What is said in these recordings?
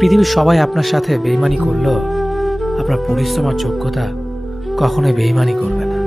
পৃথিবীর সবাই আপনার সাথে বেইমানি করলেও আপনার পরিশ্রম আর যোগ্যতা কখনোই বেইমানি করবে না।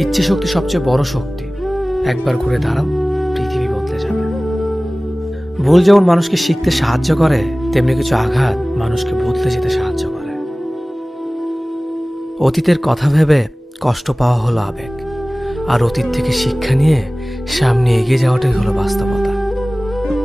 ইচ্ছে শক্তি সবচেয়ে বড় শক্তি। একবার ঘুরে দাঁড়াও, পৃথিবী বদলে যাবে। ভুল যেমন মানুষকে শিখতে সাহায্য করে, তেমনি কিছু আঘাত মানুষকে বদলে যেতে সাহায্য করে। অতীতের কথা ভেবে কষ্ট পাওয়া হলো আবেগ। আর অতীত থেকে শিক্ষা নিয়ে সামনে এগিয়ে যাওয়াটাই হলো বাস্তবতা।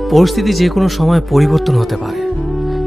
পরিস্থিতি যে কোনো সময় পরিবর্তন হতে পারে।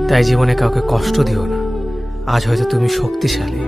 তাই জীবনে কাউকে কষ্ট দিও না। আজ হয়তো তুমি শক্তিশালী।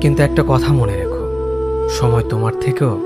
কিন্তু একটা কথা মনে রেখো, সময় তোমার থেকেও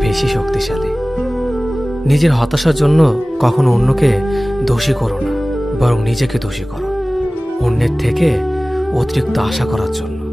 বেশি শক্তিশালী। নিজের হতাশার জন্য কখনো অন্যকে দোষী করো না, বরং নিজেকে দোষী করো, অন্যের থেকে অতিরিক্ত আশা করার জন্য।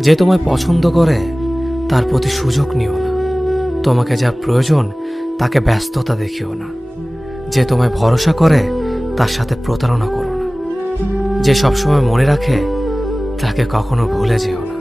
যে তোমায় পছন্দ করে, তার প্রতি সুযোগ নিও না। তোমাকে যা প্রয়োজন, তাকে ব্যস্ততা দেখিও না। যে তোমায় ভরসা করে, তার সাথে প্রতারণা করো যে সবসময় মনে রাখে, তাকে কখনো ভুলে যেও না।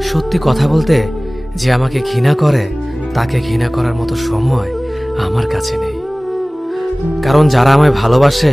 সত্যি কথা বলতে, যে আমাকে ঘৃণা করে, তাকে ঘৃণা করার মতো সময় আমার কাছে নেই। কারণ যারা আমায় ভালোবাসে,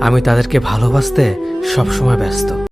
আমি তাদেরকে ভালোবাসতে সবসময় ব্যস্ত।